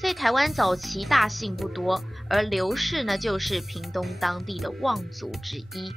在台湾早期大姓不多，而刘氏呢就是屏东当地的望族之一。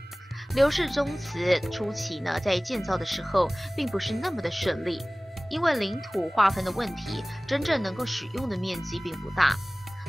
刘氏宗祠初期呢在建造的时候并不是那么的顺利，因为领土划分的问题，真正能够使用的面积并不大。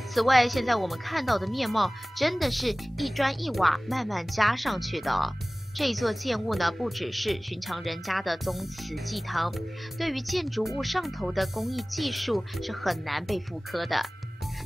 此外，现在我们看到的面貌真的是一砖一瓦慢慢加上去的哦。这座建物呢，不只是寻常人家的宗祠祭堂，对于建筑物上头的工艺技术是很难被复刻的。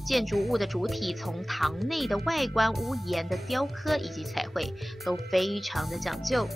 建筑物的主体从堂内的外观、屋檐的雕刻以及彩绘都非常的讲究，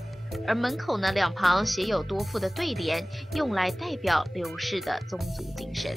而门口呢两旁写有多副的对联，用来代表刘氏的宗族精神。